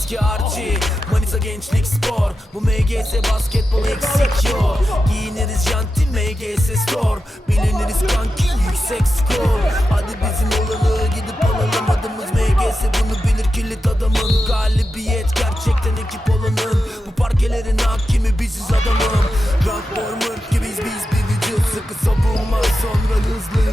Eski Archie Manisa Gençlik Spor. Bu MGS basketbol eksik yok. Giyiniriz janti MGS Store. Biliniriz kanki yüksek skor. Hadi bizim olanı gidip alalım Adımız MGS bunu bilir kilit adamın Galibiyet gerçekten ekip olanın. Bu parkelerin hakimi biziz adamım Rank former gibiyiz biz bir vücut Sıkı savunma. Sonra hızlı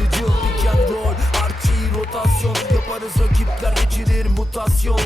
hücum Pick and roll. Archie rotasyon Yaparız rakipler geçirir mutasyon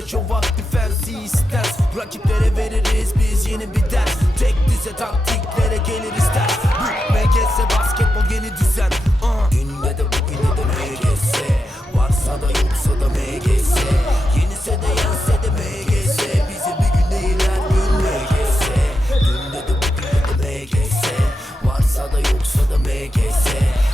Show up defense stance Rakiplere veririz biz yeni bir ders. Tek dize taktiklere geliriz ters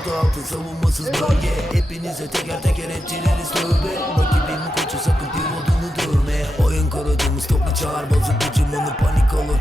Hücum bizde potu altı savunmasız bölge. Hepinize teker teker ettiririz tövbe. Rakibimin koçu sakın pivotunu dövme. Oyun kuracımız toplu çağır bozuk gücümünü panik olur.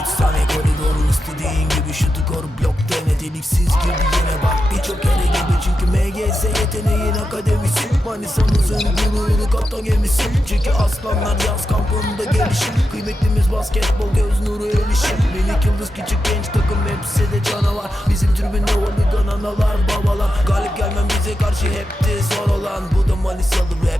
Üç saniye koridorun istediğin gibi şutu koru blok dene. Deliksiz girdi yine bak. Birçok kere gibi Çünkü MGS yeteneğin akademisi. Manisa'mızın gururu kaptan gemisi. Çünkü aslanlar yaz kampında gelişim Kıymetlimiz basketbol göz nuru erişim Minik yıldız küçük genç takım hepsi de canavar. Bizim tribünde oligan analar babalar. Galip gelmem bize karşı hep de zor olan. Bu da Manisalı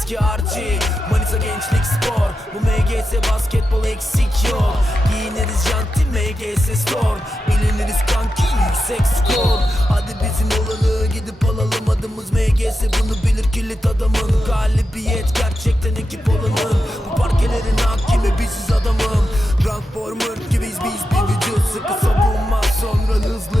Eski Archie Manisa Gençlik Spor. Bu MGS basketbol eksik yok. Giyiniriz janti MGS Store Biliniriz kanki yüksek skor. Hadi bizim olanı gidip alalım Adımız MGS bunu bilir kilit adamın. Galibiyet gerçekten ekip olanın. Bu parkelerin hakimi biziz adamım Rank former gibiyiz biz bir vücut Sıkı savunma. Sonra hızlı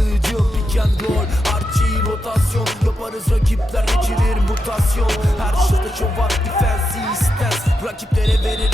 hücum Pick and roll. Archie rotasyon Yaparız rakipler Rakiplere veririz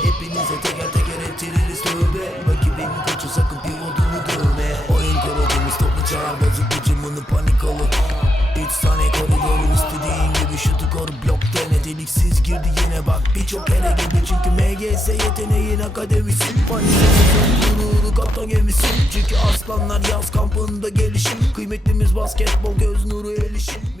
dene Deliksiz girdi yine bak. Birçok kere gibi Çünkü MGS yeteneğin akademisi. Manisa'mızın gururu kaptan gemisi. Çünkü aslanlar yaz kampında gelişim. Kıymetlimiz basketbol göz nuru erişim